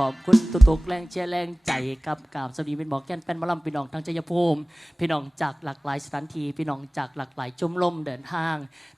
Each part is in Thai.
ขอบคุณตุกๆแรงเชียร์แรงใจกับกราบสวัสดีเป็นบอกแก้นเป็นหมะลำพี่น้องทางชัยภูมิ พี่น้องจากหลากหลายสถานที่พี่น้องจากหลากหลายชมรมเดินทาง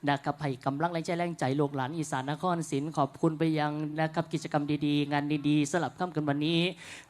นะครับให้กำลังแรงใจแรงใจลูกหลานอีสานนครศรีขอบคุณไปยังนะครับกิจกรรมดีๆ งานดีๆสลับค่ำกันวันนี้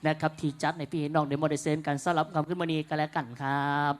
นะครับที่จัดในพี่น้องเดโมเดเซนกันสลับค่ำขึ้นวันนี้กันแล้วกันครับ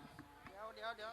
เดี๋ยวเดี๋ยวเดี๋ยว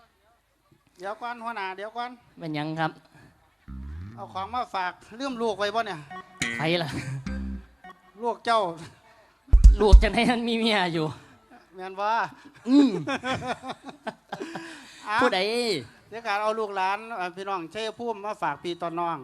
เดี๋ยวก่อนหัวหน้าเดี๋ยวก่อนเป็นยังครับ เอาของมาฝากลืมลูกไว้บ่เนี่ยใครล่ะ ลูกเจ้า ลูกจะให้มันมีเมียอยู่ แม่นว่าอืมผู้ใดเดี๋ยวการเอาลูกหลานเอ่อพี่น้องเชยภูมิมาฝากพี่ตอนน้อง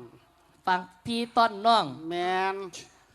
ฝากพี่ต้อนน้อง แมน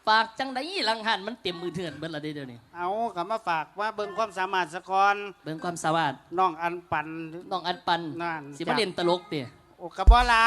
ฝากจังไดหลังหันมันเต็มมือเถื่อนเบิดละเด้เดี๋ยวนี้เอากลับมาฝากว่าเบิ่งความสามารถสะกอนเบิ่งความสามารถน้องอันปัน น้องอันปันนั่นสิมาเล่นตลกเตี่ยโอ้กระบอลา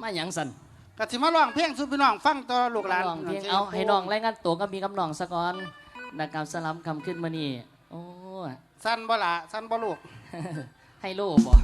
มาหยังสัน กะสิมาร้องเพลงสู่พี่น้องฟังตัวลูกหลานน้องเพียงชัยเอาภูมิให้น้องรายงานตัวกับมีกับน้องสะก่อนนะครับสลับคำขึ้นมานี่โอ้สั้นบ่ละสั้นบ่ลูกให้โลบ่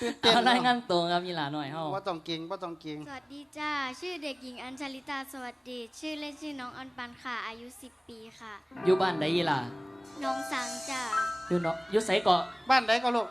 ตื่นเต้นเอารายงานตัวกับมีหลาหน่อยเฮาบ่ต้องเก่งบ่ต้องเก่งสวัสดีจ้าชื่อเด็กหญิงอัญชลิตาสวัสดี ชื่อเล่นชื่อน้องอันปันค่ะอายุ 10 ปีค่ะ อยู่บ้านใดอีล่ะน้องสังจ้าอยู่เนาะอยู่ไสเกาะบ้านใดก็ลูก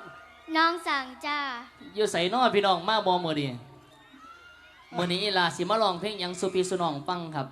น้องสังจ้าอยู่ไสเนาะพี่น้องมาบ่มื้อนี้ มื้อนี้อีหลาสิมาร้องเพลงหยังสุพี่สุน้องฟังครับ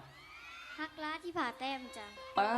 ฮักล้าที่ผ่าแต้มจ้าป้า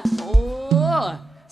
ดโอ้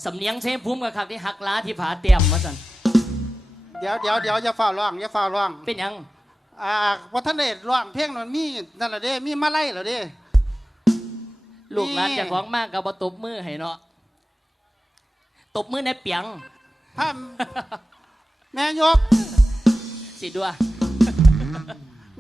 สำเนียงเชฟภูมิกับครับที่หักล้าที่ผาเตรียมมาสันเดี๋ยวเดี๋ยวเดี๋ยวอย่าฟ้าวร้องอย่าฟ้าวร้องเป็นหยังอ่าวัฒนเดชร้องเพลงนั้นมีนั่นล่ะเด้มีมาไล่เหรอเด้ลูกหลานนี่เจะของมากกับบตบมือให้เนาะตบมือในเปียงพาแม่ยกสิดัว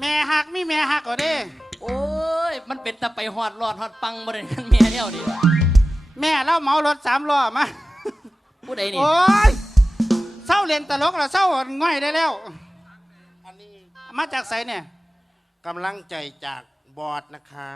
แม่หักมีแม่หักเหรอเด้ โอ้ย มันเป็นตะไปหอดรอดหอดปังบริเวณเมียเนี่ยดิแม่เล่าเหมารถสามล้อมาผู้ใดนี่ โอ้ยเศร้าเรียนตลกแล้วเศร้าง่อยได้แล้ว อันนี้มาจากไสเนี่ย กำลังใจจากบอร์ดนะคะ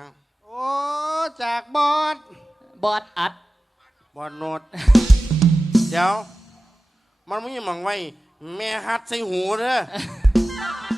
โอ้จากบอดบอดอัด บอร์ดโนด เดี๋ยว มันไม่มองไว้ แม่ฮัดใส่หูเด้อโอ้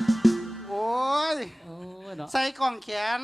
ย โอ้ยเนาะใส่กล่องแขน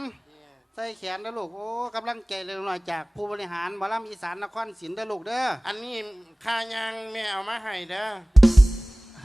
ใส่แขนนะลูก โอ้กำลังใจเลยหน่อยจากผู้บริหารหมอลำอีสานนครศรีเด้อลูกเด้อ อันนี้ค่ายางแม่เอามาให้เด้อ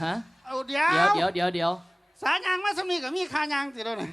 ฮะเอาเดี๋ยเดี๋ยววเดี๋ยวเดี๋ยวเดี๋ยวสายยางมาสมีกับมีคายางสิแล้วนี่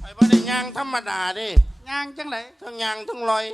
ไอ้บ่ได้ยางธรรมดาเดิยางจังไหนทั้งยางทั้งลอย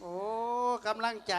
โอ้กำลังใจ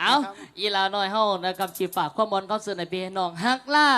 เอาครับ อีลาน้อยเฮานะครับชีฝากความบอลเข้าสู่ในพี่น้องฮักล่า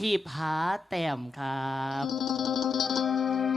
ที่ผาแต้มครับ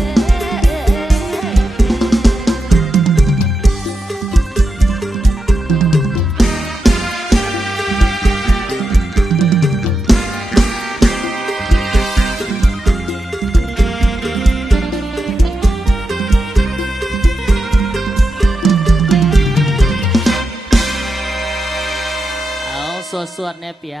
วดสวดๆแน่เปีย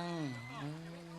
ง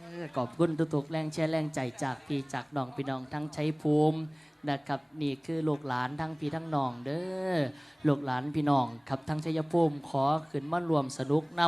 เออขอบคุณทุกๆแรงแช่แรงใจจากพี่จากน้องพี่น้องทั้งชัยภูมินะครับนี่คือลูกหลานทั้งพี่ทั้งน้องเด้อลูกหลานพี่น้องครับทั้งชัยภูมิขอขึ้นมารวมสนุกนํ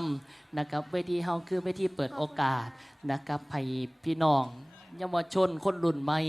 นะครับเวทีเฮาคือเวทีเปิดโอกาสนะครับให้พี่น้องเยาวชนคนรุ่นใหม่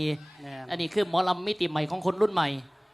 แม่นอันนี้คือหมอลำมิติใหม่ของคนรุ่นใหม่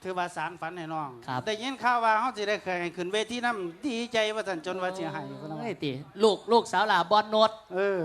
ถือว่าสารฝันให้น้องครับได้ยินข่าวว่าเขาสิได้เคยขึ้นเวทีน้ำดีใจว่าสันจนว่าสิใหายก็ต้องเฮ้ยติลูกลูกสาวหลาบอลโนดเออ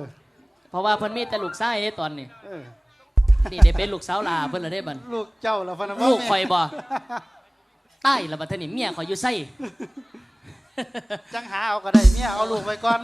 เพราะว่าเพิ่นมีแต่ลูกชายเด้ตอนนี้เออ นี่ได้เป็นลูกสาวหลาเพิ่นละได้บัน ลูกเจ้าละพะนะลูกข่อยบ่ ใต้ละบัดเทานี่เมียข่อยอยู่ไส้ จังหาเอาก็ได้เมียเอาลูกไว้ก่อน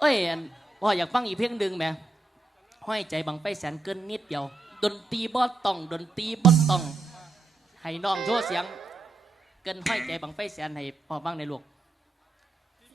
เอ้ยอันว่าอยากฟังอีกเพลงหนึงแหมห้อยใจบังไปแสนเกินนิดเดียว ดนตรีบ่ต้องดนตรีบ่ต้อง ให้น้องโชว์เสียง เกินห้อยใจบังไปแสนให้พอบ้างในลูก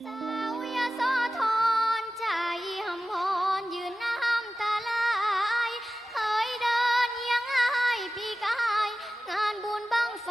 สาวยาโสธรใจหำหอนยืนน้ำตาไหลเคยเดินเยียังไห้ปีกายงานบุญบังไฟ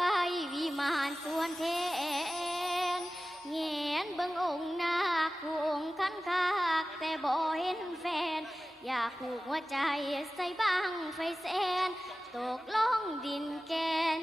วิมานสวนเทนแงนเบิ่งองค์นาคองค์คันคากแต่บ่เห็นแฟน อยากผูกหัวใจใส่บังไฟแสนตกลงดินแกน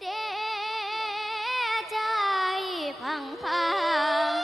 เดใจพังพัง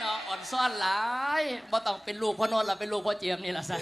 เนาะอ่อนซ่อนหลายบ่ต้องเป็นลูกพ่อโนนท์ละเป็นลูกพ่อเจียมนี่ละซะ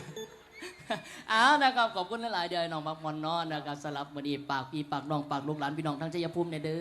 เอานะครับขอบคุณหลายๆเดือนน้องบักมอนเนอนนะครับสลับมือดีปากพี่ปากน้องปากลูกหลานพี่น้องทั้งชัยภูมิเนี่ยเด้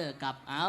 อกับเอา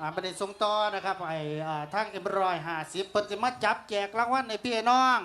อ่าประเด็นส่งต่อนะครับไอ้อ่าทางเอ็มรอยห้าสิบเพิ่นสิมาจับแจกรางวัลในพี่น้อง